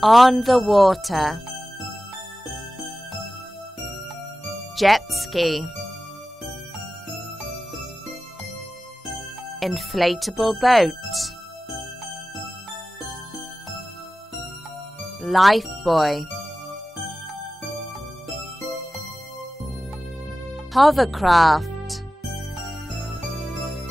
On the water. Jet ski. Inflatable boat. Life buoy. Hovercraft.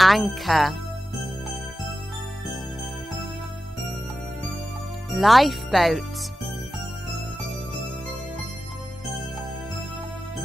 Anchor. Lifeboat.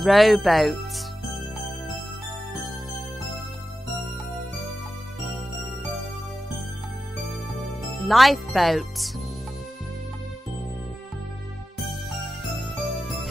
Rowboat. Lifeboat.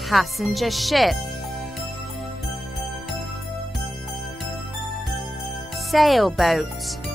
Passenger ship. Sailboat.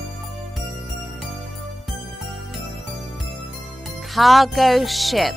Cargo ship.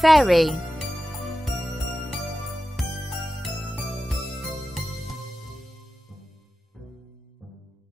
Ferry.